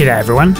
G'day everyone.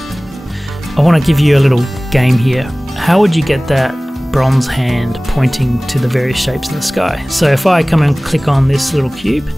I want to give you a little game here. How would you get that bronze hand pointing to the various shapes in the sky? So if I come and click on this little cube,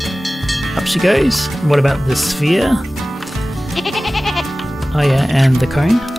up she goes. What about the sphere? Oh yeah, and the cone.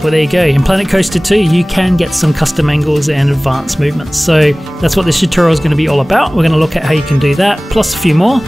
Well, there you go. In Planet Coaster 2, you can get some custom angles and advanced movements. So that's what this tutorial is going to be all about. We're going to look at how you can do that, plus a few more.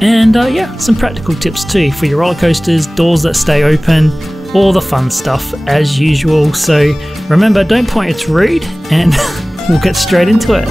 And uh, yeah, some practical tips too for your roller coasters, doors that stay open, all the fun stuff as usual. So remember, don't point, it's rude, and we'll get straight into it.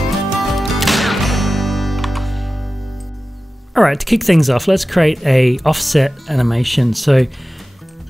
Alright, to kick things off, let's create a offset animation. So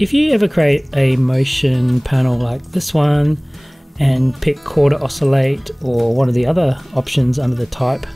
if you ever create a motion panel like this one and pick quarter oscillate or one of the other options under the type,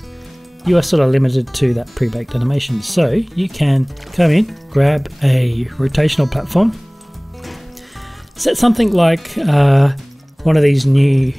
you are sort of limited to that pre-baked animation. So you can come in, grab a rotational platform, set something like uh, one of these new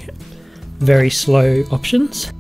very slow options,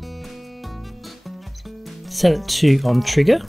set it to on trigger,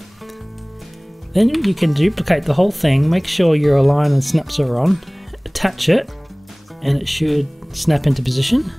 then you can duplicate the whole thing, make sure your align and snaps are on, attach it, and it should snap into position.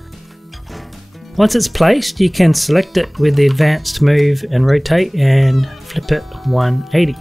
Once it's placed, you can select it with the advanced move and rotate and flip it 180.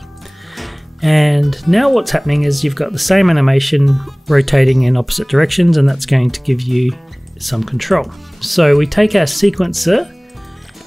And now what's happening is you've got the same animation rotating in opposite directions and that's going to give you some control. So we take our sequencer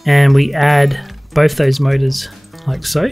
and we add both those motors like so.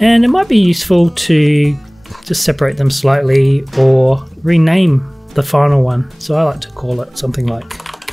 And it might be useful to just separate them slightly or rename the final one. So I like to call it something like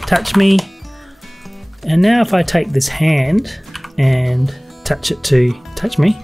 Touch Me. And now if I take this hand and attach it to Touch Me,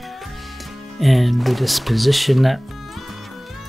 and we just position that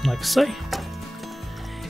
like so.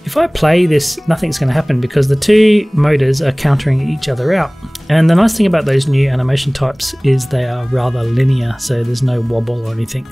If I play this, nothing's going to happen because the two motors are countering each other out. And the nice thing about those new animation types is they are rather linear, so there's no wobble or anything.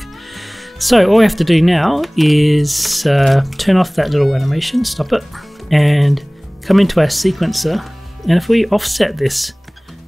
So all we have to do now is uh, turn off that little animation, stop it, and come into our sequencer. And if we offset this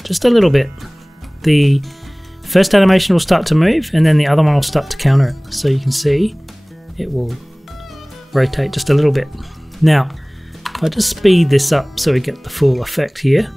just a little bit, the first animation will start to move and then the other one will start to counter it. So you can see it will rotate just a little bit. Now, if I just speed this up so we get the full effect here,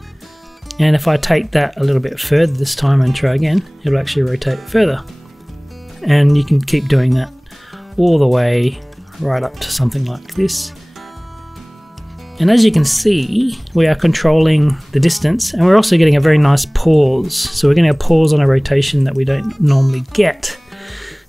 and if I take that a little bit further this time and try again, it'll actually rotate further. And you can keep doing that all the way right up to something like this. And as you can see, we are controlling the distance and we're also getting a very nice pause. So we're getting a pause on a rotation that we don't normally get.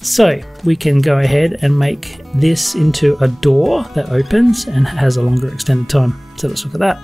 So we can go ahead and make this into a door that opens and has a longer extended time. So let's look at that.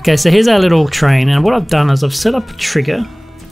Okay, so here's our little train, and what I've done is I've set up a trigger,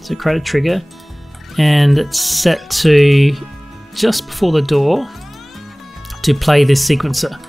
so create a trigger, and it's set to just before the door to play this sequencer.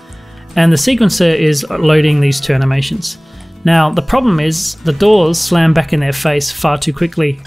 And the sequencer is loading these two animations. Now, the problem is the doors slam back in their face far too quickly.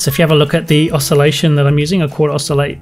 So if you have a look at the oscillation that I'm using, a quarter oscillate,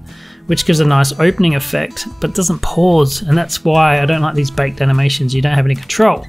which gives a nice opening effect, but doesn't pause, and that's why I don't like these baked animations, you don't have any control.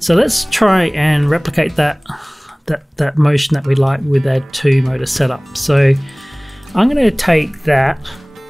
So let's try and replicate that that, that motion that we like with our two motor setup. So I'm going to take that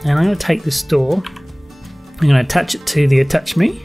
and I'm going to take this door. I'm going to attach it to the attach me.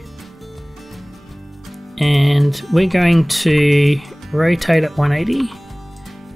And we're going to rotate at 180.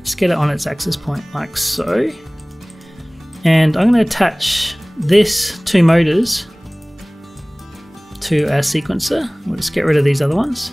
Just get it on its axis point like so. And I'm going to attach this two motors to our sequencer. We'll just get rid of these other ones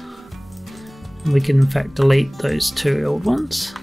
we can in fact delete those two old ones.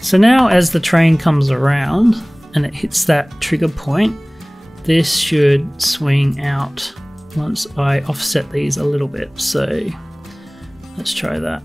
So now as the train comes around and it hits that trigger point, this should swing out once I offset these a little bit. So let's try that,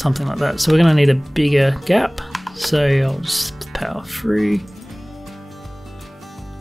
something like that. So we're gonna need a bigger gap. So I'll just power through,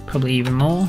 probably even more.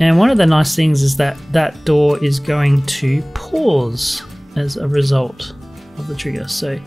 And one of the nice things is that that door is going to pause as a result of the trigger. So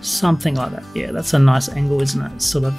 something like that. Yeah, that's a nice angle, isn't it? It's sort of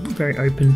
very open.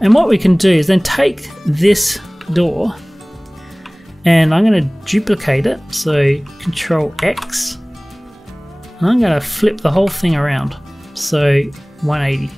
And what we can do is then take this door and I'm going to duplicate it. So control X I'm going to flip the whole thing around. So 180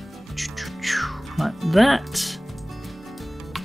like that.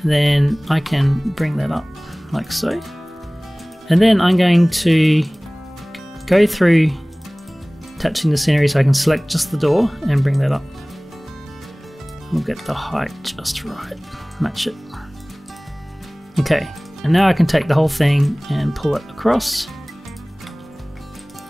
Then I can bring that up like so. And then I'm going to go through touching the scenery so I can select just the door and bring that up. We'll get the height just right, match it. Okay, and now I can take the whole thing and pull it across.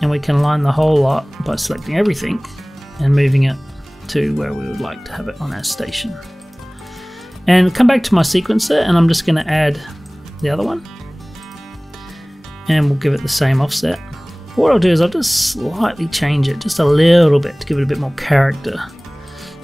And we can line the whole lot by selecting everything and moving it to where we would like to have it on our station. And come back to my sequencer and I'm just going to add the other one. And we'll give it the same offset. What I'll do is I'll just slightly change it just a little bit to give it a bit more character.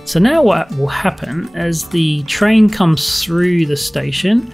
So now what will happen as the train comes through the station,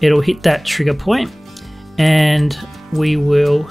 it'll hit that trigger point and we will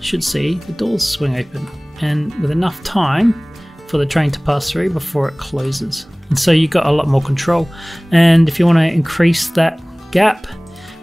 should see the doors swing open and with enough time for the train to pass through before it closes. And so you've got a lot more control. And if you want to increase that gap,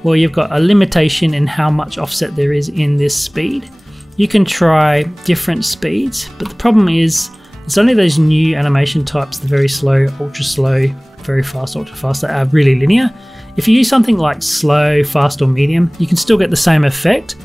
well, you've got a limitation in how much offset there is in this speed. You can try different speeds, but the problem is it's only those new animation types, the very slow, ultra slow, very fast, ultra fast, that are really linear. If you use something like slow, fast, or medium, you can still get the same effect,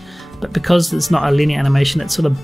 but because it's not a linear animation, it sort of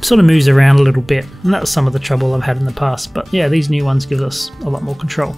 sort of moves around a little bit, and that was some of the trouble I've had in the past. But yeah, these new ones give us a lot more control.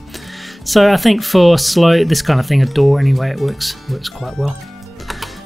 So I think for slow, this kind of thing, a door anyway, it works works quite well.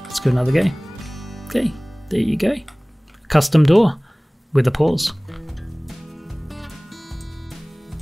Let's go another go. Okay, there you go. Custom door with a pause.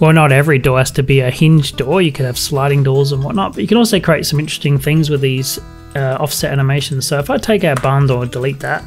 Well, not every door has to be a hinged door. You could have sliding doors and whatnot, but you can also create some interesting things with these uh, offset animation. So if I take our bundle delete that,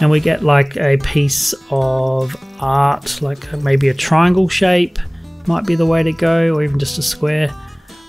and we get like a piece of art, like maybe a triangle shape might be the way to go, or even just a square.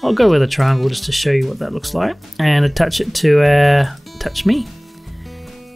I'll go with a triangle just to show you what that looks like, and attach it to our touch me,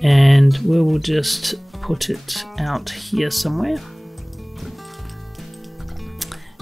and we will just put it out here somewhere.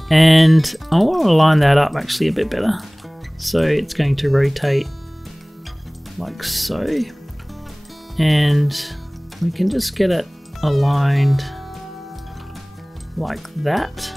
And I want to line that up actually a bit better. So it's going to rotate like so. And we can just get it aligned like that.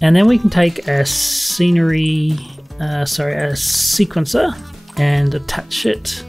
And then we can take a scenery, uh, sorry, a sequencer and attach it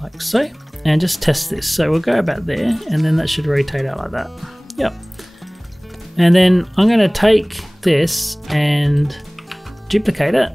like so. And just test this. So we'll go about there and then that should rotate out like that. Yep. And then I'm going to take this and duplicate it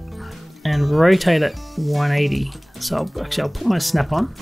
and rotate it 180. So I'll, actually I'll put my snap on.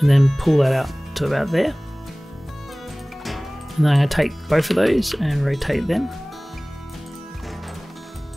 And then pull that out to about there. And then I'm going to take both of those and rotate them.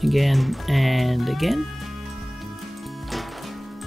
Again and again.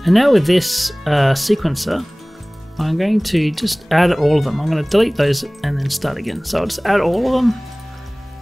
And now with this uh, sequencer, I'm going to just add all of them. I'm going to delete those and then start again. So I'll just add all of them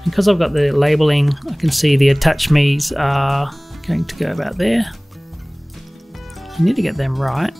because I've got the labeling, I can see the attach me's are going to go about there. You need to get them right.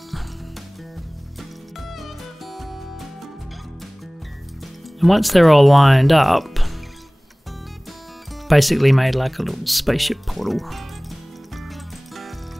And once they're all lined up, basically made like a little spaceship portal.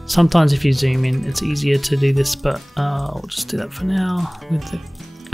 Sometimes if you zoom in, it's easier to do this, but uh, I'll just do that for now with the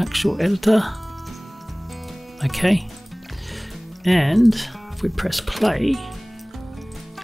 actual editor. Okay, and if we press play,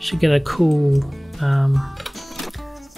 should get a cool um,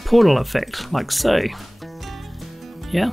portal effect like so. Yeah,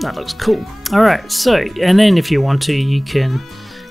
that looks cool. All right, so and then if you want to, you can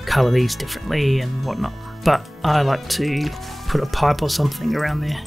color these differently and whatnot. But I like to put a pipe or something around there.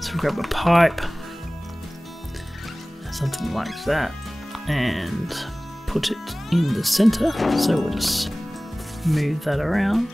So we'll grab a pipe, something like that, and put it in the center. So we'll just move that around.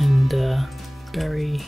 And uh, Barry,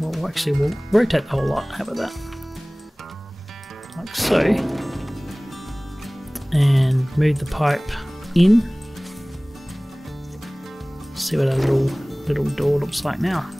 well actually we'll rotate the whole lot, how about that? Like so. And move the pipe in. See what our little little door looks like now.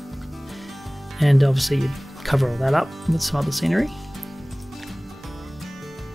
And obviously you cover all that up with some other scenery.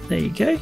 There you go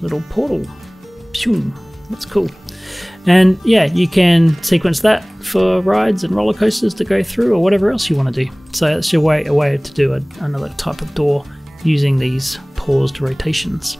little portal. That's cool. And yeah, you can sequence that for rides and roller coasters to go through or whatever else you want to do. So that's your way, a way to do a, another type of door using these paused rotations.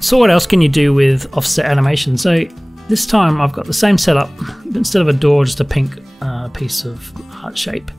So what else can you do with offset animation? So this time I've got the same setup, but instead of a door, just a pink uh, piece of heart shape.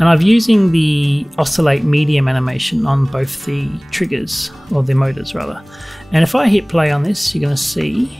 And I've using the oscillate medium animation on both the triggers, or the motors rather. And if I hit play on this, you're going to see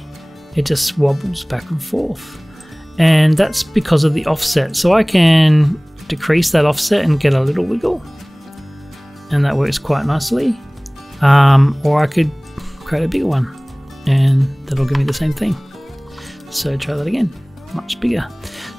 it just wobbles back and forth. And that's because of the offset. So I can decrease that offset and get a little wiggle. And that works quite nicely. Um, or I could create a bigger one and that'll give me the same thing. So try that again, much bigger.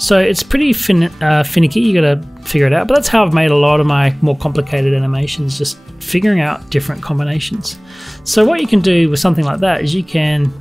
So it's pretty fin uh, finicky, you gotta figure it out, but that's how I've made a lot of my more complicated animations, just figuring out different combinations. So what you can do with something like that is you can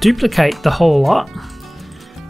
duplicate the whole lot,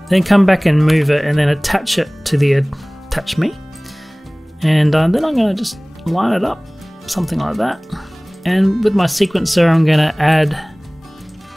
then come back and move it and then attach it to the attach me. And uh, then I'm gonna just line it up, something like that. And with my sequencer, I'm going to add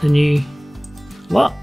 the new lot.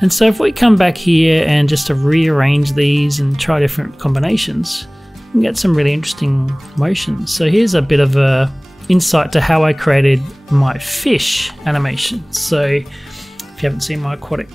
And so if we come back here and just to rearrange these and try different combinations, we can get some really interesting motions. So here's a bit of a insight to how I created my fish animation. So if you haven't seen my aquatic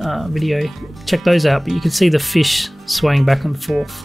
uh, video, check those out. But you can see the fish swaying back and forth.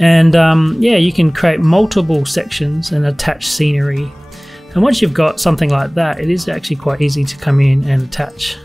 And um, yeah, you can create multiple sections and attach scenery and once you've got something like that, it is actually quite easy to come in and attach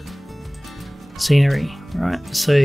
scenery, right? So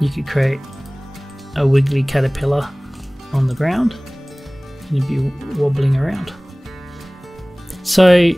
you could create a wiggly caterpillar on the ground and you'd be wobbling around. So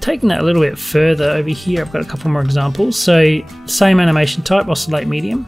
taking that a little bit further over here, I've got a couple more examples. So same animation type, oscillate medium.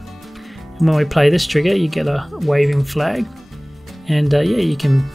And when we play this trigger, you get a waving flag. And uh, yeah, you can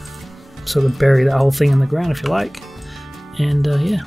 sort of bury that whole thing in the ground if you like and uh, yeah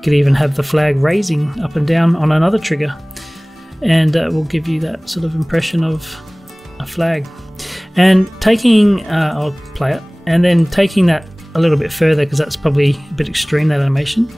you could even have the flag raising up and down on another trigger. And uh, will give you that sort of impression of a flag. And taking uh, I'll play it. And then taking that a little bit further because that's probably a bit extreme that animation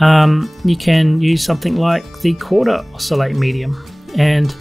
um, you can use something like the quarter oscillate medium and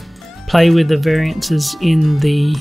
play with the variances in the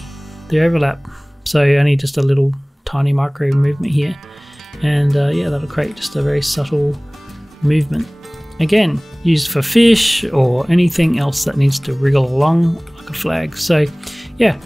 the overlap. So only just a little tiny micro movement here. And uh, yeah that'll create just a very subtle movement. Again used for fish or anything else that needs to wriggle along like a flag. So yeah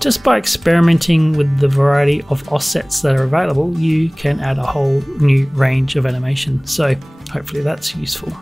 just by experimenting with the variety of offsets that are available you can add a whole new range of animation. So hopefully that's useful.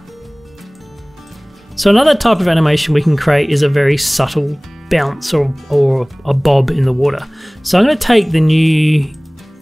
So another type of animation we can create is a very subtle bounce or, or a bob in the water. So I'm going to take the new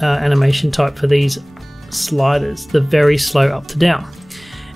uh, animation type for these sliders, the very slow up to down.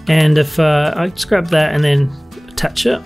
And if uh, I just grab that and then attach it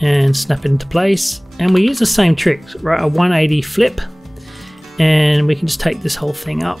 and snap it into place, and we use the same trick, right? A 180 flip, and we can just take this whole thing up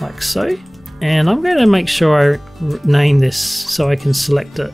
like so. And I'm going to make sure I name this so I can select it.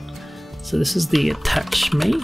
So this is the attach me.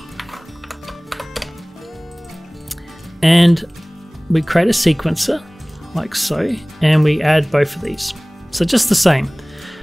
And we create a sequencer like so, and we add both of these. So just the same.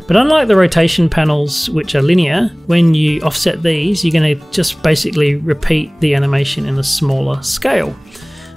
But unlike the rotation panels, which are linear, when you offset these, you're going to just basically repeat the animation in a smaller scale.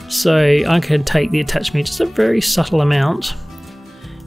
So I can take the attachment just a very subtle amount,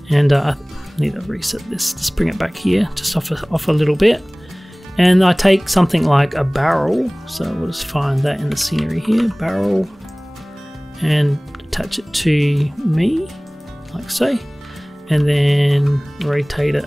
and uh, I need to reset this, just bring it back here, just off a, off a little bit. And I take something like a barrel, so we'll just find that in the scenery here, barrel, and attach it to me, like so, and then rotate it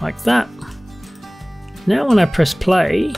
like that. Now when I press play,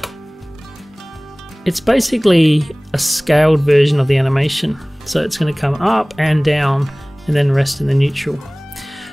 it's basically a scaled version of the animation. So it's going to come up and down and then rest in the neutral.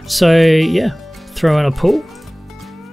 So yeah, throw in a pull.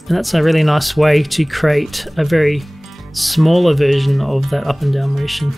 And that's a really nice way to create a very smaller version of that up and down motion.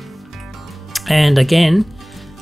And again,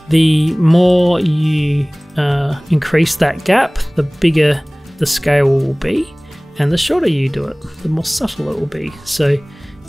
the more you uh, increase that gap, the bigger the scale will be, and the shorter you do it, the more subtle it will be. So,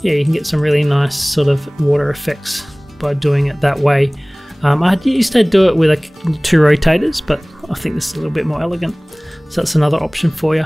yeah, you can get some really nice sort of water effects by doing it that way. Um, I used to do it with a, two rotators, but I think this is a little bit more elegant. So that's another option for you.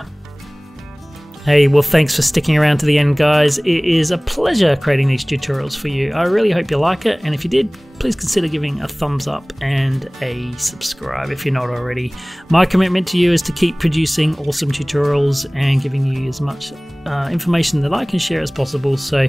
Hey, well, thanks for sticking around to the end, guys. It is a pleasure creating these tutorials for you. I really hope you like it, and if you did, please consider giving a thumbs up and a subscribe if you're not already. My commitment to you is to keep producing awesome tutorials and giving you as much uh, information that I can share as possible. So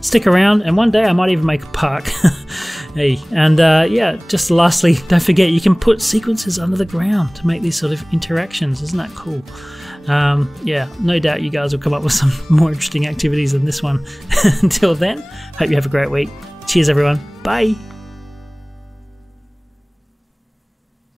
stick around, and one day I might even make a park. hey, and uh, yeah, just lastly, don't forget you can put sequences under the ground to make these sort of interactions. Isn't that cool? Um, yeah, no doubt you guys will come up with some more interesting activities than this one. Until then, hope you have a great week. Cheers, everyone. Bye.